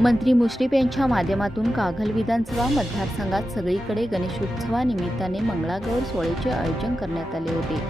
मंत्री मुश्रीफ यांच्या माध्यमातून कागल विधानसभा मतदारसंघात सगळीकडे गणेशोत्सवानिमित्ताने मंगळागौर सोहळ्याचे आयोजन करण्यात आले होते.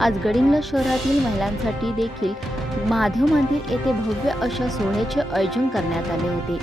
आज गडिंगला शहरातील महिलांसाठी देखील महादेव मंदिर येथे भव्य अशा सोहळ्याचे आयोजन करण्यात आले होते.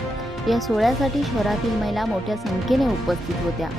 या सोहळ्यासाठी शहरातील महिला मोठ्या संख्येने उपस्थित होत्या.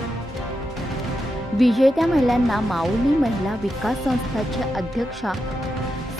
विजेत्या महिलांना माऊली महिला विकास संस्थाच्या अध्यक्षा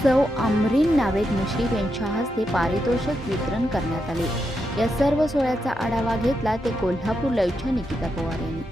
सौ अमरीन नावेद मुश्रीफ यांच्या हस्ते पारितोषिक वितरण करण्यात आले. या सर्व सोहळ्याचा आढावा घेतला ते कोल्हापूर लाईव्हच्या निकिता पवार यांनी.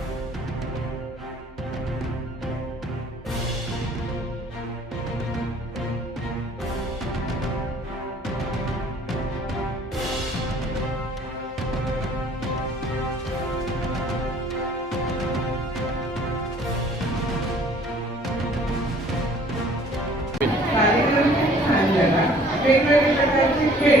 कार्यक्रम खूप छान झाला वेगवेगळे प्रकारचे खेळ.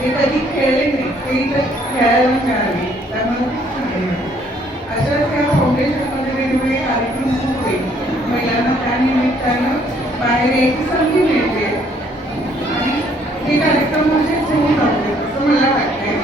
हे कधी खेळले नाही. ते इथं खेळायला मिळाले त्यामुळे खूप वाटलं. अशाच या फाउंडेशनमध्ये वेगवेगळे कार्यक्रम खूप होईल महिलांना त्या निमित्तानं बाहेर यायची संधी मिळते. आणि हे कार्यक्रम म्हणजे होऊन राहते असं मला वाटतंय.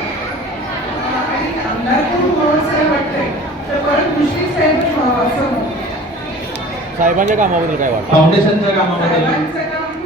आणि आमदार खूप असं वाटतंय. तर परत मुश्रीफ साहेब असं साहेबांच्या कामाबद्दल काय वाटतं? फाउंडेशनच्या कामाबद्दल.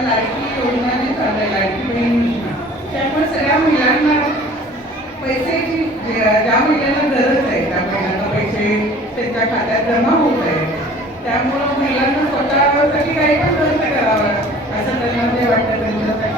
आहे. आता लाडकी योजनाने चाललंय, लाडकी बहीण योजना. त्यामुळे सगळ्या महिलांना पैशाची ज्या ज्या महिलांना गरज आहे त्या महिलांना पैसे त्यांच्या खात्यात जमा होत आहे त्यामुळं महिलांना स्वतःसाठी काही पण खर्च करावा असं त्यांना ते वाटतं त्यांच्यासाठी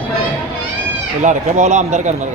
बरं आहे. ते लाडक्या भावाला आमदार करणार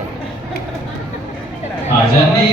ज्यांनी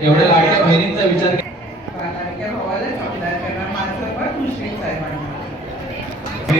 एवढ्या लाडक्या बहिणींचा विचार केला लाडक्या भावालाच आमदार करणार माझं पण मुश्रीफ साहेबांना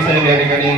साहेब या ठिकाणी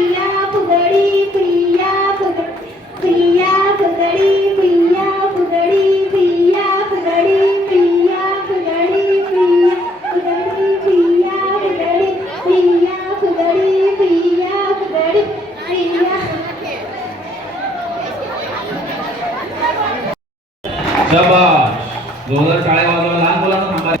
दोन हजार शाळा वाजवा लहान मुलांना थांबा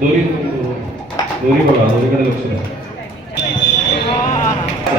दोरी दोरी बघा दोरीकडे लक्ष द्या.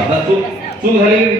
आता चूक चूक झाली.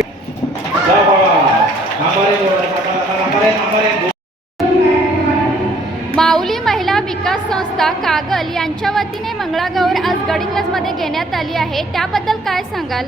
माऊली महिला विकास संस्था कागल यांच्या वतीने मंगळागौर आज गडिंग्लजमध्ये घेण्यात आली आहे. त्याबद्दल काय सांगाल?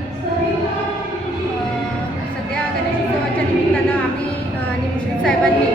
सध्या गणेशोत्सवाच्या निमित्तानं आम्ही मुश्रीफ साहेबांनी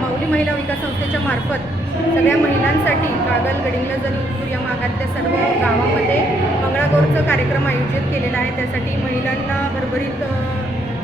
माऊली महिला विकास संस्थेच्या मार्फत सगळ्या महिलांसाठी कागल गडिंग्लज आणि या भागातल्या सर्व गावामध्ये मंगळागौरचं कार्यक्रम आयोजित केलेला आहे. त्यासाठी महिलांना भरभरीत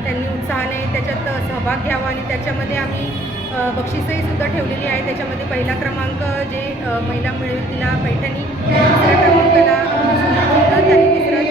त्यांनी उत्साहाने त्याच्यात सहभाग घ्यावा आणि त्याच्यामध्ये आम्ही अ, बक्षिसंही सुद्धा ठेवलेली आहे. त्याच्यामध्ये पहिला क्रमांक जे महिला मिळेल तिला पैठणी दुसऱ्या क्रमांकाला सुद्धा त्यांनी तिसरं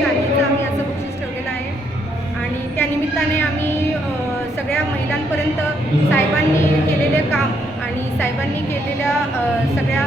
साहेबांनी केलेल्या सगळ्या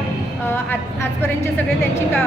आज आजपर्यंतचे सगळे त्यांची का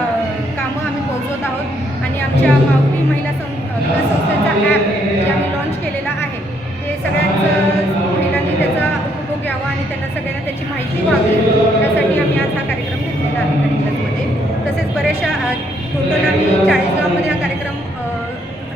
कामं आम्ही पोहोचवत आहोत. आणि आमच्या माऊली महिला सं विकास संस्थेचा ॲप जे आम्ही लॉन्च केलेला आहे ते सगळ्यांचं महिलांनी त्याचा उपभोग घ्यावा आणि त्यांना सगळ्यांना त्याची माहिती व्हावी. यासाठी आम्ही आज हा कार्यक्रम घेतलेला आहे गणितमध्ये. तसेच बऱ्याचशा टोटल आम्ही चाळीसगावमध्ये हा कार्यक्रम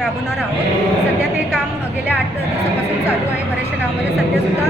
राबवणार आहोत. सध्या ते काम गेल्या आठ दिवसापासून चालू आहे. बऱ्याचशा गावामध्ये सध्यासुद्धा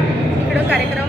इकडं कार्यक्रम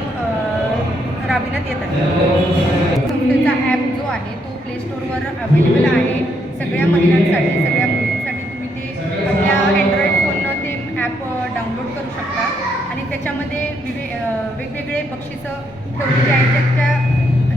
राबविण्यात येत आहे. संस्थेचा ॲप जो आहे तो प्ले स्टोअरवर अवेलेबल आहे. सगळ्या महिलांसाठी सगळ्या मुलींसाठी तुम्ही ते आपल्या अँड्रॉईड फोननं ते ॲप डाउनलोड करू शकता. आणि त्याच्यामध्ये विवे वेगवेगळे बक्षिसं ठेवलेली आहेत. त्याच्या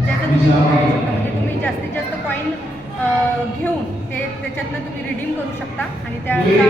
ज्याचं तुम्ही करू शकता. म्हणजे तुम्ही जास्तीत जास्त कॉईन घेऊन ते त्याच्यातनं तुम्ही रिडीम करू शकता आणि त्याचा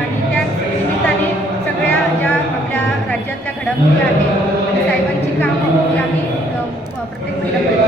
आणि त्या निमित्ताने सगळ्या ज्या आपल्या राज्यातल्या घडामोडी आहेत പ്രത്യേക